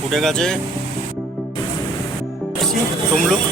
ফুটে গেছে তমলুক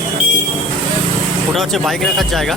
ওটা হচ্ছে বাইক রাখার জায়গা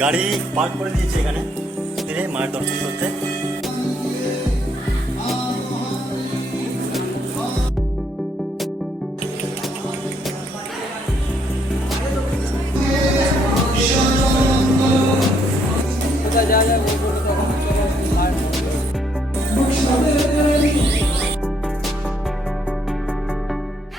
গাড়ি পার্ক করে দিয়েছে এখানে মন্দিরে মায়ের দর্শন করতে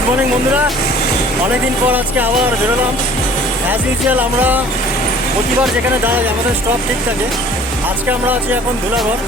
গুড মর্নিং বন্ধুরা। অনেকদিন পর আজকে আবার বেরোলাম। অ্যাজ ইউজুয়াল আমরা প্রতিবার যেখানে দাঁড়াই আমাদের স্টপ ঠিক থাকে। আজকে আমরা আছি এখন ধুলাঘর।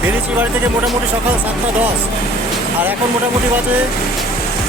বেরিয়েছি বাড়ি থেকে মোটামুটি সকাল সাতটা দশ। আর এখন মোটামুটি বাজে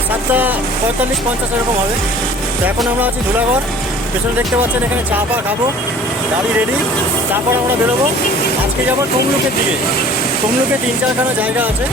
সাতটা পঁয়তাল্লিশ পঞ্চাশ এরকম হবে। তো এখন আমরা আছি ধুলাঘর। পেছনে দেখতে পাচ্ছেন, এখানে চা পা খাব। গাড়ি রেডি তারপর আমরা বেরোবো। আজকে যাব তমলুকের দিকে। তমলুকে তিন চারখানা জায়গা আছে।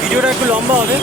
ভিডিওটা একটু লম্বা হবে।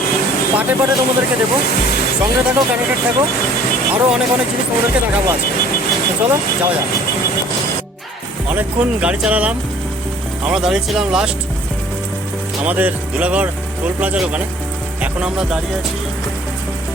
পাটে পাটে তোমাদেরকে দেবো। সঙ্গে থাকো কানেক্টেড থাকো। আরও অনেক অনেক জিনিস তোমাদেরকে দেখাবো আজকে। তো চলো, যাওয়া যাক। অনেকক্ষণ গাড়ি চালালাম। আমরা দাঁড়িয়েছিলাম লাস্ট আমাদের দুলাগড় টোল প্লাজার ওখানে। এখন আমরা দাঁড়িয়ে আছি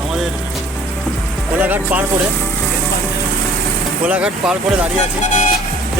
আমাদের কোলাঘাট পার করে। কোলাঘাট পার করে দাঁড়িয়ে আছি।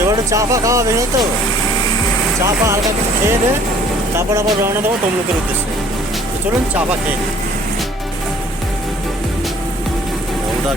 এবার চা ফা খাওয়া হবে তো? চা ফা হালকা কিছু খেয়ে দে। তারপর আবার রওনা দেবো তমলুকের উদ্দেশ্যে। তো চলুন চা ফা খেয়ে নিই।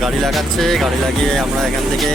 গাড়ি লাগাচ্ছে, গাড়ি লাগিয়ে আমরা এখান থেকে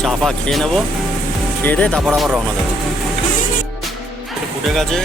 চা ফা খেয়ে নেব। খেয়ে দিয়ে তারপর আবার রওনা দেবো। ফুটে গেছে,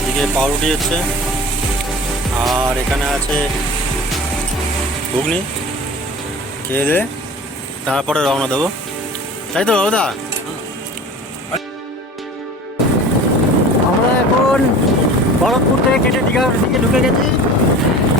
এদিকে পাউরুটি হচ্ছে। আর এখানে আছে ঘুগনি। খেয়ে দে তারপরে রওনা দেবো। তাই তো বাবুদা থেকে কেটে দীঘার দিকে ঢুকে গেছি।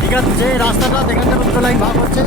দীঘার যে রাস্তাটা সেখান থেকে দুটো লাইন ভাগ হচ্ছে,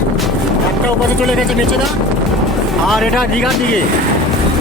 একটা ওপাশে চলে গেছে মেচেদা। আর এটা দীঘার দিকে।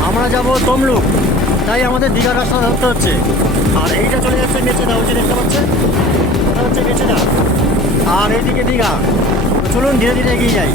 আমরা যাব তমলুক। তাই আমাদের দীঘার রাস্তা ধরতে হচ্ছে। আর এইটা চলে যাচ্ছে মেচেদা, ওই যে দেখতে পাচ্ছে এটা হচ্ছে মেচেদা। আর এইদিকে দীঘা। চলুন, ধীরে ধীরে এগিয়ে যাই।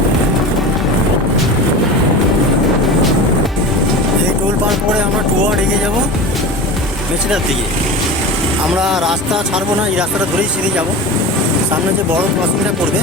এই টোল পার করে আমরা টুয়ার এগিয়ে যাব মেচেদার দিকে। আমরা রাস্তা ছাড়বো না, এই রাস্তাটা ধরেই সিঁড়ে যাব। সামনে যে বড় ক্রসিংটা পড়বে,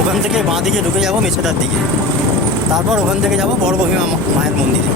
ওখান থেকে বাঁ দিকে ঢুকে যাব মেছেদার দিকে। তারপর ওখান থেকে যাব বড় মহিমা মা- মায়ের মন্দিরে।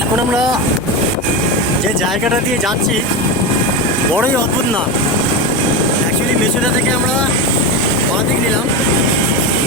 এখন আমরা যে জায়গাটা দিয়ে যাচ্ছি, বড়ই অদ্ভুত না। অ্যাকচুয়ালি মেছেদা থেকে আমরা বাঁ দিক নিলাম।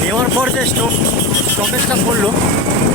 নেওয়ার পর যে স্টপ স্টপেজটা পড়ল,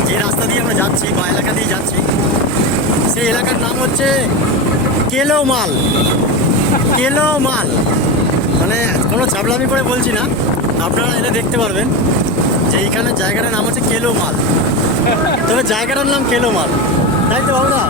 যে রাস্তা দিয়ে আমরা যাচ্ছি বা এলাকা দিয়ে যাচ্ছি সেই এলাকার নাম হচ্ছে কেলো মাল কেলো মাল মানে কোনো চাবলামি করে বলছি না। আপনারা এটা দেখতে পারবেন যে এইখানে জায়গাটার নাম হচ্ছে কেলো মাল তবে জায়গাটার নাম কেলো মাল তাই তো বাবুদা?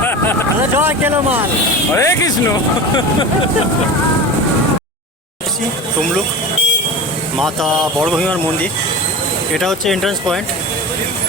জয় কেলো মাল হরে কৃষ্ণ। তমলুক মাতা বড়ভীমার মন্দির। এটা হচ্ছে এন্ট্রান্স পয়েন্ট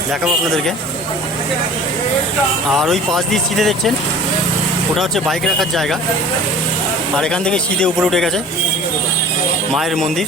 দেখাবো আপনাদেরকে। আর ওই পাশ দিয়ে সিধে দেখছেন? ওটা হচ্ছে বাইক রাখার জায়গা। আর এখান থেকে সিধে উপরে উঠে গেছে মায়ের মন্দির।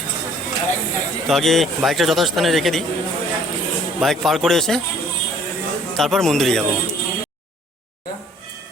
তো আগে বাইকটা যথাস্থানে রেখে দিই। বাইক পার করে এসে তারপর মন্দিরে যাব।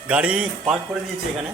গাড়ি পার্ক করে দিয়েছে এখানে।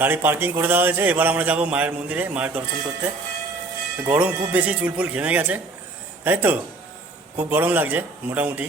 গাড়ি পার্কিং করে দেওয়া হয়েছে। এবার আমরা যাব মায়ের মন্দিরে, মায়ের দর্শন করতে। গরম খুব বেশি চুলফুল ঘেমে গেছে। তাই তো? খুব গরম লাগছে, মোটামুটি।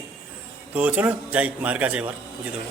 তো চলুন, যাই মায়ের কাছে এবার পুজো দেবো।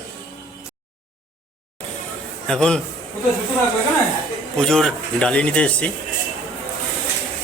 এখন পুজোর ডালি নিতে এসেছি।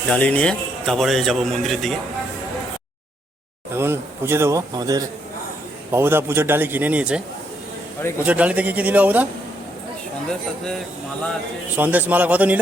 ডালি নিয়ে তারপরে যাব মন্দিরের দিকে। এখন পুজো দেবো। আমাদের বাবুদা পুজোর ডালি কিনে নিয়েছে। পুজোর ডালিতে কী কী দিল বাবুদা? সন্দেশ মালা কত নিল?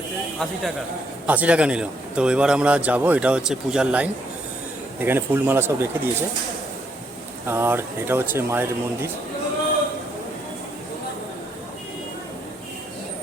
আছে আশি টাকা। আশি টাকা নিল। তো এবার আমরা যাব। এটা হচ্ছে পূজার লাইন। এখানে ফুলমালা সব রেখে দিয়েছে। আর এটা হচ্ছে মায়ের মন্দির।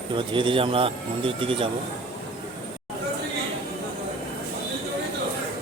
এবার ধীরে ধীরে আমরা মন্দিরের দিকে যাব।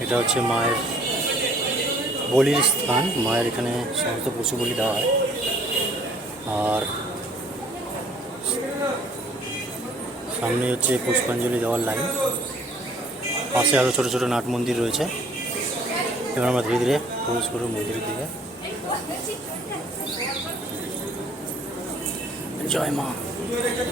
এটা হচ্ছে মায়ের বলির স্থান। মায়ের এখানে সমস্ত পশু বলি দেওয়া হয়। আর সামনে হচ্ছে পুষ্পাঞ্জলি দেওয়ার লাইন। পাশে আরও ছোটো ছোটো নাট মন্দির রয়েছে। এবার আমরা ধীরে ধীরে প্রবেশ করব মন্দিরের দিকে জয় মা।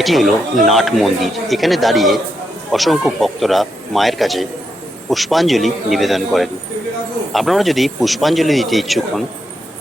এটি হলো নাট মন্দির। এখানে দাঁড়িয়ে অসংখ্য ভক্তরা মায়ের কাছে পুষ্পাঞ্জলি নিবেদন করেন। আপনারা যদি পুষ্পাঞ্জলি দিতে ইচ্ছুক হন,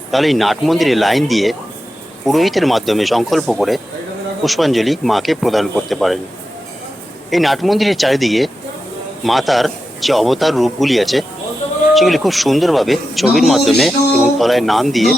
তাহলে এই নাট মন্দিরে লাইন দিয়ে পুরোহিতের মাধ্যমে সংকল্প করে পুষ্পাঞ্জলি মাকে প্রদান করতে পারেন। এই নাট মন্দিরের চারিদিকে মাতার যে অবতার রূপগুলি আছে, সেগুলি খুব সুন্দরভাবে ছবির মাধ্যমে এবং তলায় নাম দিয়ে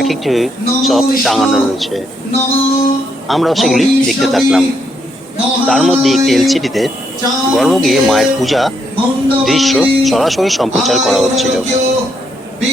এক একটি সব টাঙানো রয়েছে। আমরাও সেগুলি দেখতে থাকলাম। তার মধ্যে একটি এলসিডিতে গর্ভগৃহে মায়ের পূজা দৃশ্য সরাসরি সম্প্রচার করা হচ্ছিল।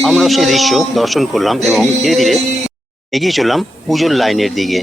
আমরাও সেই দৃশ্য দর্শন করলাম এবং ধীরে ধীরে এগিয়ে চললাম পুজোর লাইনের দিকে।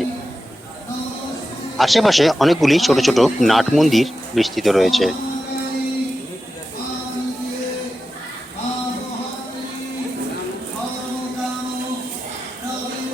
আশেপাশে অনেকগুলি ছোট ছোট নাট মন্দির বিস্তৃত রয়েছে।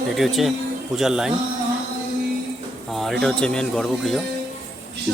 এটি হচ্ছে পূজার লাইন। আর এটা হচ্ছে মেন গর্ভগৃহ।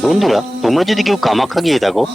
বন্ধুরা তোমরা যদি কেউ কামাখ্যা গিয়ে থাকো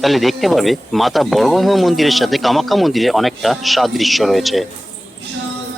তাহলে দেখতে পারবে মাতা বর্গভীম মন্দিরের সাথে কামাখ্যা মন্দিরে অনেকটা সাদৃশ্য রয়েছে।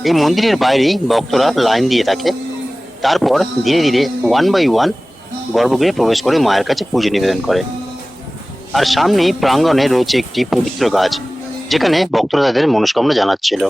এই মন্দিরের বাইরেই ভক্তরা লাইন দিয়ে থাকে। তারপর ধীরে ধীরে ওয়ান বাই ওয়ান গর্ভগৃহে প্রবেশ করে মায়ের কাছে পুজো নিবেদন করে। আর সামনেই প্রাঙ্গণে রয়েছে একটি পবিত্র গাছ, যেখানে ভক্তরা তাদের মনস্কামনা জানাচ্ছিল।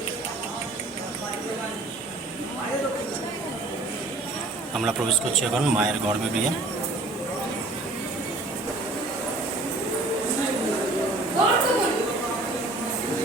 আমরা প্রবেশ করছি এখন মায়ের গর্ভগৃহে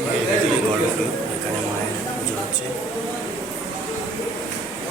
মায়ের ভেতরে গর্ভগৃহ এখানে মায়ের পুজো হচ্ছে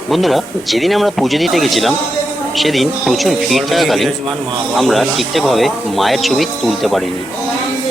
বন্ধুরা, যেদিন আমরা পুজো দিতে গেছিলাম, সেদিন প্রচুর ভিড় থাকাকালীন আমরা ঠিকঠাকভাবে মায়ের ছবি তুলতে পারিনি।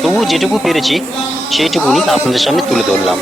তবু যেটুকু পেরেছি, সেইটুকুনি আপনাদের সামনে তুলে ধরলাম।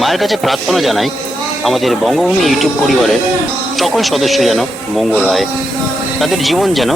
মায়ের কাছে প্রার্থনা জানাই, আমাদের বঙ্গভূমি ইউটিউব পরিবারের সকল সদস্য যেন মঙ্গল হয়। তাদের জীবন যেন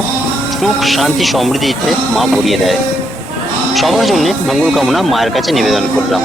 সুখ, শান্তি, সমৃদ্ধিতে মা ভরিয়ে দেয়। সবার জন্য মঙ্গল কামনা মায়ের কাছে নিবেদন করলাম।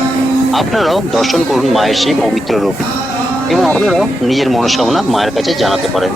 আপনারাও দর্শন করুন মায়ের সেই পবিত্র রূপ। এবং আপনারাও নিজের মনস্কামনা মায়ের কাছে জানাতে পারেন।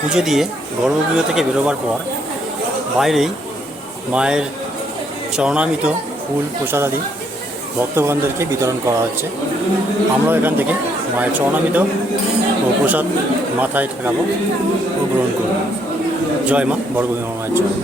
পুজো দিয়ে গর্ভগৃহ থেকে বেরোবার পর বাইরেই মায়ের চরণামিত ফুল প্রসাদাদি ভক্তগণদেরকে বিতরণ করা হচ্ছে। আমরাও এখান থেকে মায়ের চরণামিত ও প্রসাদ মাথায় ঠেকাবো ও গ্রহণ করব। জয় মা, বর্গভীমা মায়ের জয়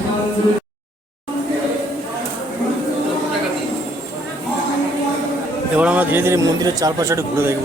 এবার আমরা ধীরে ধীরে মন্দিরের চারপাশে ঘুরে দেখব।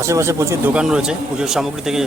আশেপাশে প্রচুর দোকান রয়েছে, পুজোর সামগ্রী থেকে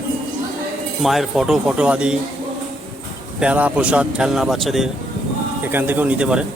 মায়ের ফটো ফটো আদি, প্যারা, প্রসাদ, খেলনা বাচ্চাদের এখান থেকেও নিতে পারেন।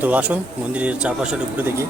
তো আসুন মন্দিরের চারপাশে ঘুরে দেখি।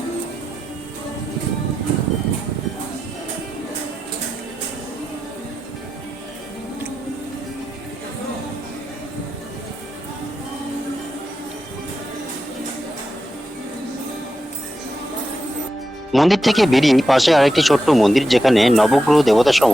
মন্দির থেকে বেরিয়ে পাশে আরেকটি ছোট্ট মন্দির যেখানে নবগ্রহ দেবতা সম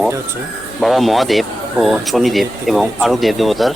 বাবা মহাদেব ও শনিদেব এবং আরও দেব দেবতার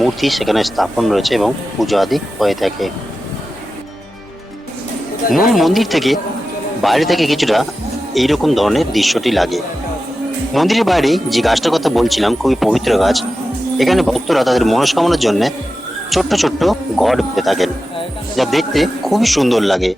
মূর্তি সেখানে স্থাপন রয়েছে এবং পুজো আদি হয়ে থাকে। মূল মন্দির থেকে বাইরে থেকে কিছুটা এইরকম ধরনের দৃশ্যটি লাগে। মন্দিরের বাইরে যে গাছটার কথা বলছিলাম খুবই পবিত্র গাছ। এখানে ভক্তরা তাদের মনস্কামনার জন্য ছোট্ট ছোট্ট ঘট পেতে থাকেন যা দেখতে খুবই সুন্দর লাগে।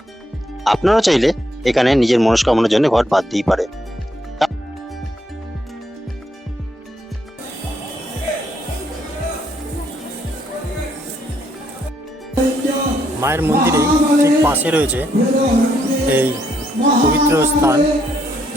আপনারা চাইলে এখানে নিজের মনস্কামনার জন্য ঘট বাঁধতেই পারে। মায়ের মন্দিরেই ঠিক পাশে রয়েছে এই পবিত্র স্থান,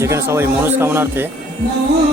যেখানে সবাই মনস্কামনার্থে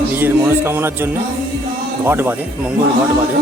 নিজের মনস্কামনার জন্য ঘট বাঁধে, মঙ্গল ঘট বাঁধে।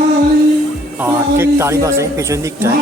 আর ঠিক তারই পাশে, পেছন দিকটায়,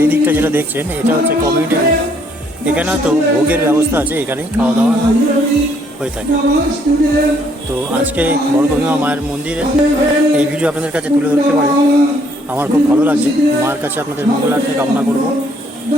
এই দিকটা যেটা দেখছেন, এটা হচ্ছে কমিউনিটি এখানে তো ভোগের ব্যবস্থা আছে এখানে খাওয়া দাওয়া হয়ে থাকে। তো আজকে বড়গভীমা মায়ের মন্দিরে এই ভিডিও আপনাদের কাছে তুলে ধরতে পারে। আমার খুব ভালো লাগছে। মায়ের কাছে আপনাদের মঙ্গল মঙ্গলার্থে কামনা করব।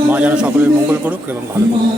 মা যেন সকলের মঙ্গল করুক এবং ভালো করুক।